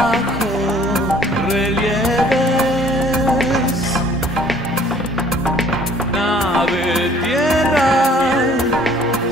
bajo relieves, nave tierra,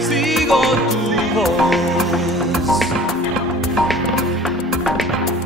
sigo tu voz,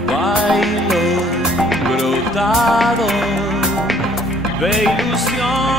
bailo brotado de ilusión.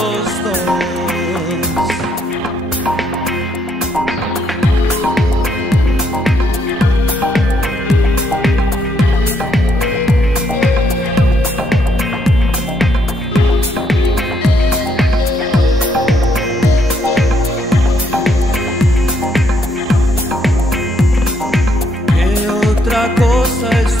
forças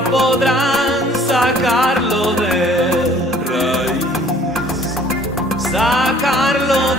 podrán sacarlo de raíz, sacarlo